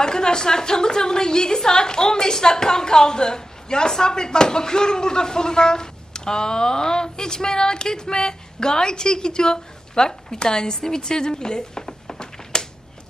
Arkadaşlar tamı tamına 7 saat 15 dakikam kaldı. Ya sabret bak bakıyorum burada falına. Aa, hiç merak etme. Gayet iyi gidiyor. Bak bir tanesini bitirdim bile.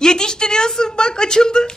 Yetiştiriyorsun bak açıldı.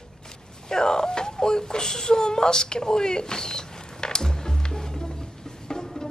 Ya uykusuz olmaz ki bu iş.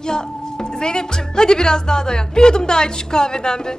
Ya Zeynep'ciğim hadi biraz daha dayan. Bir yudum daha iç şu kahveden be.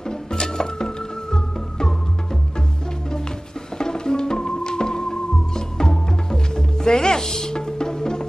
Zeynep.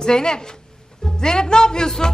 Zeynep. Zeynep ne yapıyorsun?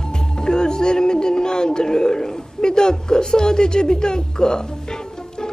Gözlerimi dinlendiriyorum. Bir dakika sadece bir dakika.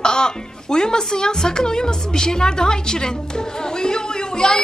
Aa, uyumasın ya sakın uyumasın bir şeyler daha içirin. Uyuyor uyuyor uyandı.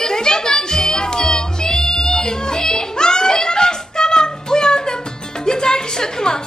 Tamam tamam uyandım. Yeter ki şakıma.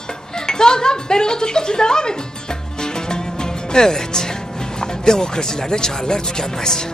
Tamam tamam ben onu tuttum siz devam edin. Evet. Demokrasilerde çağrılar tükenmez.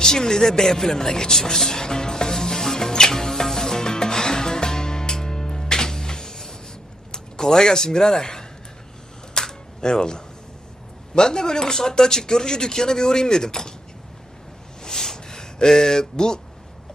Şimdi de B planına geçiyoruz. Kolay gelsin birader. Eyvallah. Ben de böyle bu saatte açık görünce dükkana bir uğrayayım dedim. Ee, bu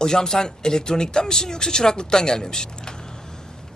hocam sen elektronikten misin yoksa çıraklıktan gelmemişsin?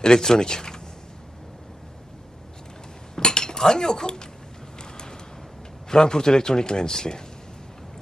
Elektronik. Hangi okul? Frankfurt Elektronik Mühendisliği.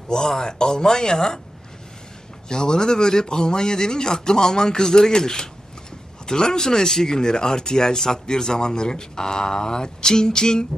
Vay Almanya ha? Ya bana da böyle hep Almanya denince aklıma Alman kızları gelir. Hatırlar mısın o eski günleri? RTL, Sat bir zamanları. Aa, çin çin.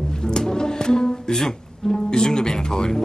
Üzüm. Üzüm de benim favorim.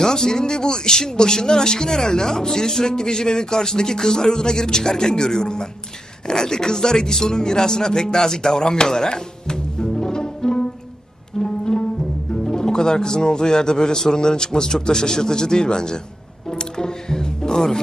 Ya senin de bu işin başından aşkın herhalde ha. Seni sürekli bizim evin karşısındaki kızlar yurduna girip çıkarken görüyorum ben. Herhalde kızlar Edison'un mirasına pek nazik davranmıyorlar ha. O kadar kızın olduğu yerde böyle sorunların çıkması çok da şaşırtıcı değil bence. Doğru.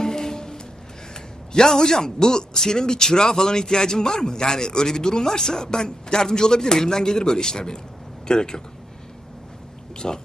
Ya hocam bu senin bir çırağa falan ihtiyacın var mı? Yani öyle bir durum varsa ben yardımcı olabilirim. Elimden gelir böyle işler benim. Gerek yok. Sağ ol.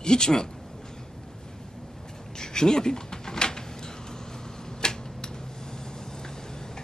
Hiç mi? Şunu yapayım.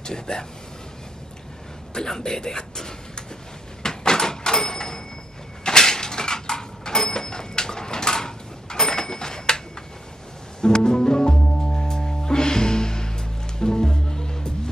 Tövbe. Plan B'de yattı.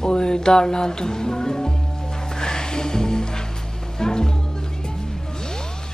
Oy darlandım.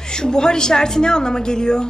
Şu buhar işareti ne anlama geliyor?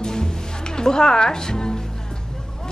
Buhar.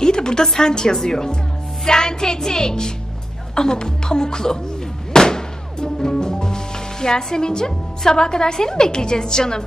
İyi de burada sent yazıyor. Sentetik. Ama bu pamuklu. Yasemin'cim sabah kadar seni mi bekleyeceğiz canım?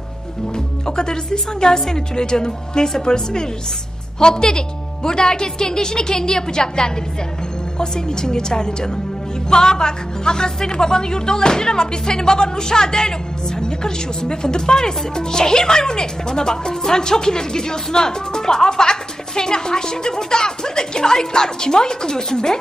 O kadar hızlıysan gelsene Tülay canım. Neyse parası veririz. Hop dedik. Burada herkes kendi işini kendi yapacak dendi bize. O senin için geçerli canım. Bana bak. Ha burası senin babanın yurdu olabilir ama biz senin babanın uşağı değilim. Sen ne karışıyorsun be fındık faresi? Şehir maymunu. Bana bak sen çok ileri gidigidiyorsun ha. Bana bak. Seni ha şimdi burada fındık gibi ayıklarım. Kime ayıkılıyorsun be?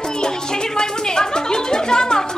Şehir maymunu. Yutunu damat.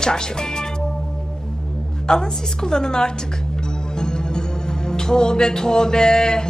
Çarşı. Alın siz kullanın artık. Tövbe tövbe.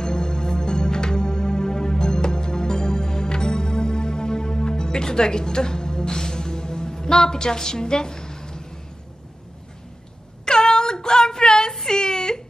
Ütü de gitti. Ne yapacağız şimdi? Karanlıklar prensi.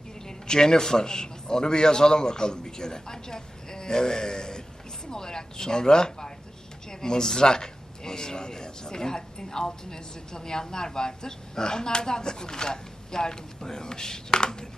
Jennifer. Onu bir yazalım bakalım bir kere. Ancak e, Evet. isim olarak Sonra? vardır. Mızrak. E, Mızrağı da yazalım. Selahattin Altınöz'ü tanıyanlar vardır. Heh. Onlardan bu konuda yardım Buyurmuş canım benim.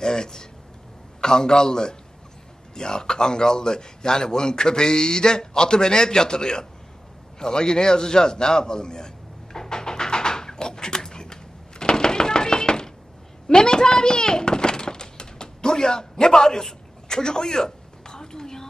Evet. Kangallı. Ya kangallı. Yani bunun köpeği iyi de atı beni hep yatırıyor. Ama yine yazacağız. Ne yapalım yani? Mehmet abi. Dur ya. Ne bağırıyorsun? Çocuk uyuyor. Pardon ya.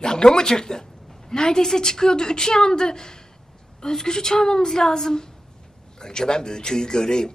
Yangın mı çıktı? Neredeyse çıkıyordu. Üçü yandı. Özgür'ü çağırmamız lazım. Önce ben bir ütüyü göreyim.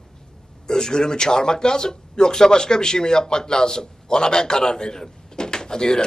Özgür'ümü çağırmak lazım. Yoksa başka bir şey mi yapmak lazım? Ona ben karar veririm. Hadi yürü.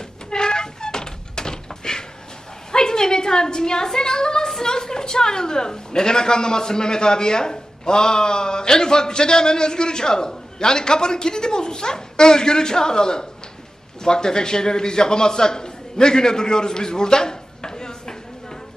Hadi Mehmet abicim ya sen anlamazsın Özgür'ü çağıralım. Ne demek anlamazsın Mehmet abi ya? Aa, en ufak bir şeyde hemen Özgür'ü çağıralım. Yani kapının kilidi bozulsa Özgür'ü çağıralım. Ufak tefek şeyleri biz yapamazsak ne güne duruyoruz biz burada?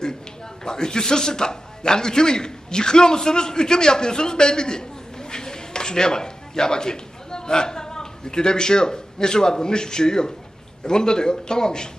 Ü- Bak ütü sırsıkla. Yani ütü mü yık- yıkıyor musunuz, ütü mü yapıyorsunuz belli değil. Şuraya bak, gel bakayım. Ha, ütüde bir şey yok. Nesi var bunun? Hiçbir şeyi yok. E bunda da yok. Tamam işte.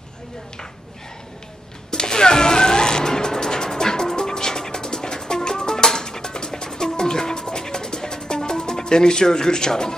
En iyisi Özgür'ü çağıralım.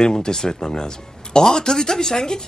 Benim bunu teslim etmem lazım. Aa tabii tabii sen git.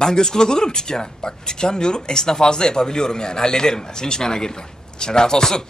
Ben göz kulak olurum dükkana. Bak dükkan diyorum esnaf fazla yapabiliyorum yani. Hallederim ben. Sen hiç merak etme. İçin rahat olsun.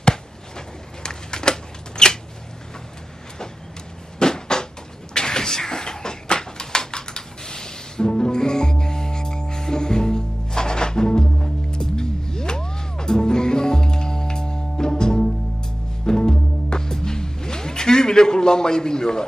Tüy bile kullanmayı bilmiyorlar.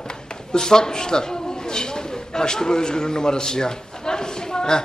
Islatmışlar. Kaçtı bu Özgür'ün numarası ya. Heh.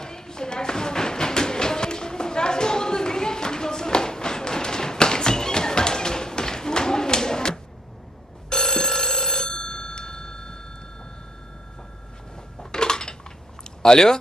Alo?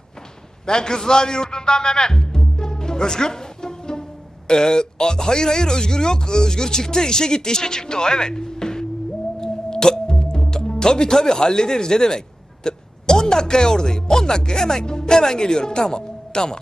Ben Kızlar Yurdu'ndan Mehmet. Özgür? Ee, a- hayır hayır Özgür yok. Özgür çıktı. işe gitti. İşe çıktı o evet. Ta- ta- tabii tabii hallederiz ne demek. Ta- 10 dakikaya oradayım. 10 dakikaya hemen hemen geliyorum. Tamam. Tamam.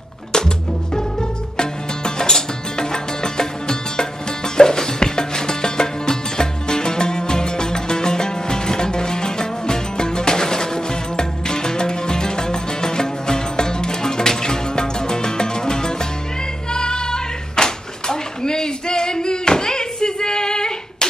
Müjde müjde size.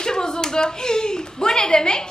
Ütü bozuldu. Bu ne demek?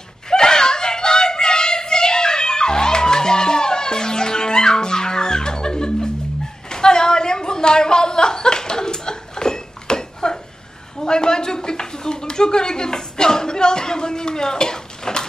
Çok hareketsiz kaldım. Biraz dolanayım ya.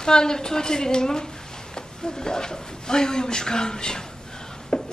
Ben de bir tuvalete gideyim mi? Ay uyumuş kalmışım.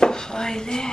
Of Aylin.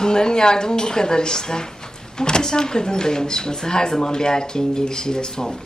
Bunların yardımı bu kadar işte. Muhteşem kadın dayanışması her zaman bir erkeğin gelişiyle son bulur.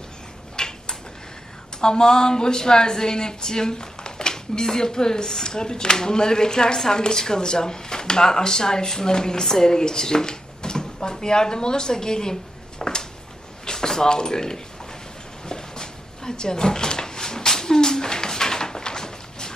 Aman boş ver Zeynep'ciğim. Biz yaparız. Tabii canım. Bunları beklersem geç kalacağım. Ben aşağı inip şunları bilgisayara geçireyim. Bak bir yardım olursa geleyim. Çok sağ ol Gönül. Ay canım.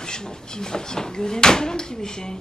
Şunu okuyayım bakayım. Göremiyorum ki bir şey.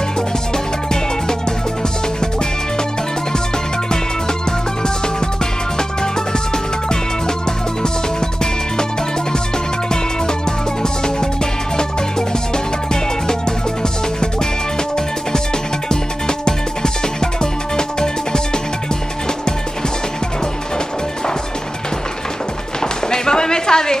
Merhaba Mehmet abi.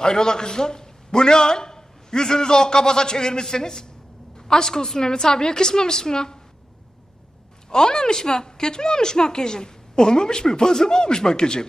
Hayrola kızlar? Bu ne hal? Yüzünüzü okkabaza çevirmişsiniz. Aşk olsun Mehmet abi yakışmamış mı? Olmamış mı? Kötü mü olmuş makyajım? Olmamış mı? Fazla mı olmuş makyajım?